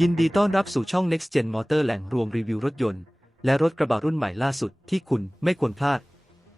ยินดีต้อนรับสู่ช่อง Next Gen Motor แหล่งรวมรีวิวรถยนต์ และรถกระบะรุ่นใหม่ล่าสุดที่คุณไม่ควรพลาด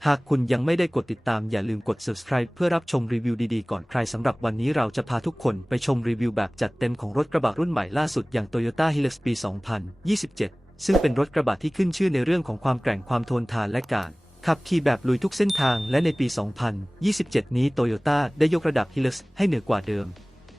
หากคุณยังไม่ได้กดติดตามอย่าลืมกด subscribe เพื่อรับชมรีวิวดีๆก่อนใครสำหรับวันนี้เราจะพาทุกคนไปชมรีวิวแบบจัดเต็มของรถกระบะรุ่นใหม่ล่าสุดอย่าง Toyota Hilux ปี 2027 ซึ่งเป็นรถกระบะที่ขึ้นชื่อในเรื่องของความแกร่งความทนทานและการขับขี่แบบลุยทุกเส้นทางและในปี 2027 นี้ Toyota ได้ยกระดับ Hilux ให้เหนือกว่าเดิม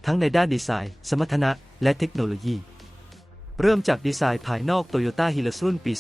ทั้งในด้านดีไซน์ สมรรถนะ และเทคโนโลยี เริ่มจากดีไซน์ภายนอก Toyota Hilux รุ่นปี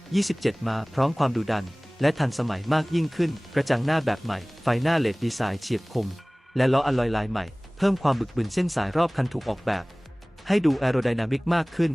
2027 มาพร้อมความดุดัน และทันสมัยมากยิ่งขึ้น กระจังหน้าแบบใหม่ ไฟหน้าเลดดีไซน์เฉียบคม และล้ออลลอยลายใหม่ เพิ่มความบึกบึนเส้นสายรอบคันถูกออกแบบ ให้ดูแอโรไดนามิกมากขึ้น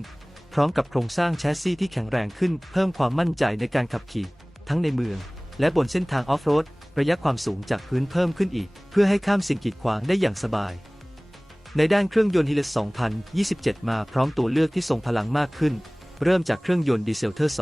พร้อมกับโครงสร้างแชสซีที่แข็งแรงขึ้น เพิ่มความมั่นใจในการขับขี่ ทั้งในเมือง และบนเส้นทางออฟโรดระยะความสูงจากพื้นเพิ่มขึ้นอีก เพื่อให้ข้ามสิ่งกีดขวางได้อย่างสบาย ในด้านเครื่องยนต์ Hilux 2027 มาพร้อมตัวเลือกที่ทรงพลังมากขึ้น เริ่มจากเครื่องยนต์ดีเซลเทอร์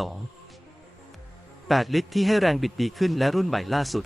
2 8 ลิตรที่ให้แรงบิดดีขึ้นและรุ่นใหม่ล่าสุด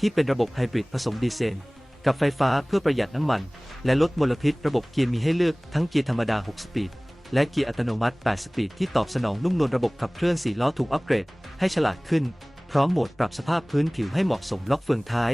ที่เป็นระบบไฮบริดผสมดีเซลกับไฟฟ้าเพื่อประหยัดน้ำมัน และลดมลพิษ ระบบเกียร์มีให้เลือกทั้งเกียร์ธรรมดา 6 สปีด และเกียร์อัตโนมัติ 8 สปีด ที่ตอบสนองนุ่มนวลระบบขับเคลื่อน4ล้อถูกอัปเกรด ให้ฉลาดขึ้น พร้อมโหมดปรับสภาพพื้นผิวให้เหมาะสมล็อกเฟืองท้าย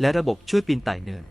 และระบบช่วยปีนไต่เนิน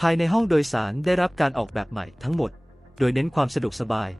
ภายในห้องโดยสารได้รับการออกแบบใหม่ทั้งหมด โดยเน้นความสะดวกสบาย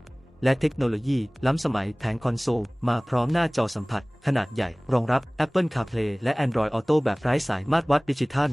และเทคโนโลยีล้ำสมัยแผงคอนโซล มาพร้อมหน้าจอสัมผัส ขนาดใหญ่ รองรับ Apple CarPlay และ Android Auto แบบไร้สายมาตรวัดดิจิทัล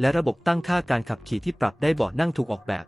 และระบบตั้งค่าการขับขี่ที่ปรับได้เบาะนั่งถูกออกแบบ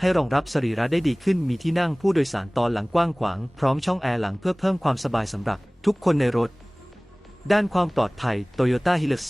ให้รองรับสรีระได้ดีขึ้นมีที่นั่งผู้โดยสารตอนหลังกว้างขวางพร้อมช่องแอร์หลังเพื่อเพิ่มความสบายสำหรับ ทุกคนในรถ ด้านความปลอดภัย Toyota Hilux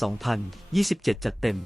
2027 จัดเต็ม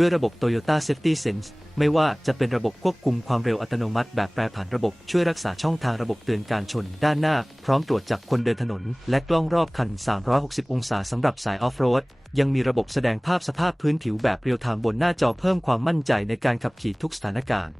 ด้วยระบบ Toyota Safety Sense ไม่ว่าจะเป็นระบบควบคุมความเร็วอัตโนมัติ แบบแปรผันระบบช่วยรักษาช่องทางระบบเตือนการชน ด้านหน้า พร้อมตรวจจับคนเดินถนน และกล้องรอบคัน 360 องศาสำหรับสายออฟโรด ยังมีระบบแสดงภาพสภาพพื้นผิวแบบเรียลไทม์บนหน้าจอเพิ่มความมั่นใจในการขับขี่ทุกสถานการณ์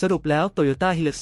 สรุปแล้ว Toyota Hilux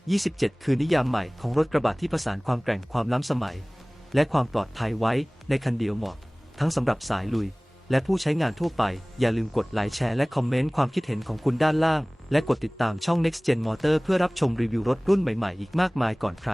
2027 คือนิยามใหม่ของรถกระบะที่ผสานความแกร่งความล้ำสมัย และความปลอดภัยไว้ในคันเดียวเหมาะ ทั้งสำหรับสายลุย และผู้ใช้งานทั่วไป อย่าลืมกดไลค์แชร์และคอมเมนต์ความคิดเห็นของคุณด้านล่าง และกดติดตามช่อง Next Gen Motor เพื่อรับชมรีวิวรถรุ่นใหม่ๆ อีกมากมายก่อนใคร